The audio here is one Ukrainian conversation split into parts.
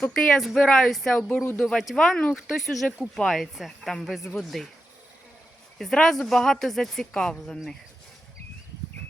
Поки я збираюся оборудувати ванну, хтось уже купається там без води. І зразу багато зацікавлених.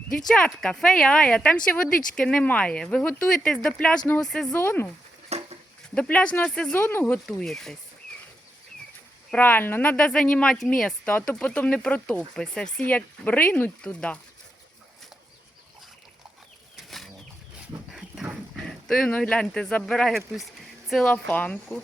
Дівчатка, фея Ая, там ще водички немає. Ви готуєтесь до пляжного сезону? До пляжного сезону готуєтесь? Правильно, треба займати місто, а то потім не протопишся. Всі як ринуть туди. То ну гляньте, забирає якусь целофанку.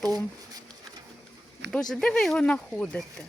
Том. Боже, де ви його знаходите?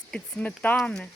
З-під сметани.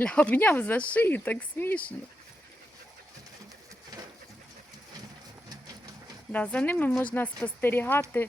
Ля, обняв за шию, так смішно. Да, за ними можна спостерігати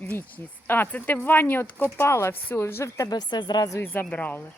вічність. А, це ти в ванні откопала, все, вже в тебе все зразу і забрали.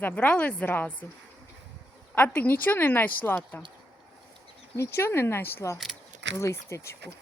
Забрали зразу. А ти нічого не знайшла там? Нічого не знайшла в листячку.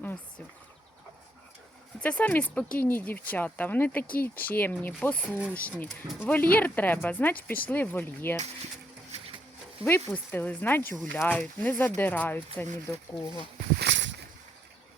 Ось. Це самі спокійні дівчата. Вони такі чемні, послушні. Вольєр треба, значить пішли в вольєр. Випустили, значить гуляють, не задираються ні до кого.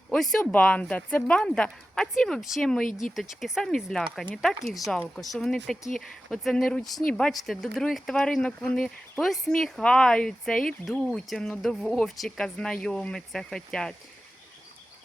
Ось о банда, це банда, а ці взагалі мої діточки самі злякані, так їх жалко, що вони такі, оце неручні, бачите, до других тваринок вони посміхаються, йдуть, воно, до вовчика знайомиться хотять,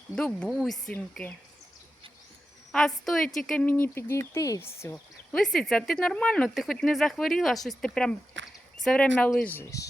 до бусінки. А стоїть тільки мені підійти і все. Лисиця, ти нормально? Ти хоч не захворіла, щось ти прям все время лежиш.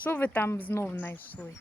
Що ви там знов знайшли?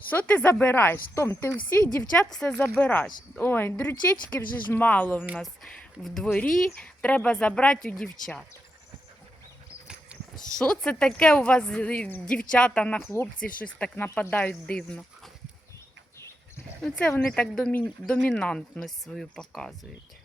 Що ти забираєш? Том, ти всіх дівчат все забираєш. Ой, дрючечки вже ж мало в нас в дворі, треба забрати у дівчат. Що це таке у вас е, дівчата на хлопців щось так нападають дивно? Ну, це вони так домі... домінантність свою показують.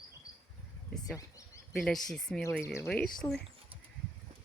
Біля шість сміливі вийшли.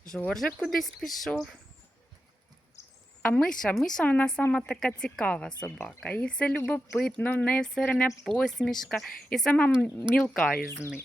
Жоржик кудись пішов. А миша, миша вона сама така цікава собака. Їй все любопитно, в неї все время посмішка і сама мілка із них.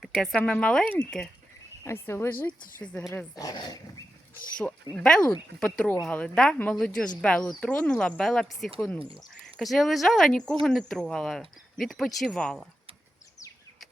Таке саме маленьке, ось лежить і щось гризе. Що? Белу потрогали, да? молодь Белу тронула, Бела психонула. Каже, я лежала, нікого не трогала, відпочивала.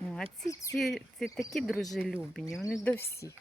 А ці, ці, ці такі дружелюбні, вони до всіх.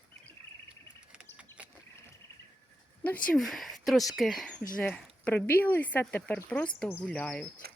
Ну, в общем, трошки вже пробіглися, тепер просто гуляють.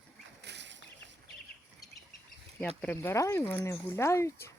Я прибираю, вони гуляють.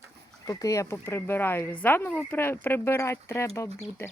Поки я поприбираю, заново прибирати треба буде.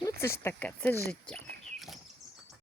Ну, це ж таке, це життя.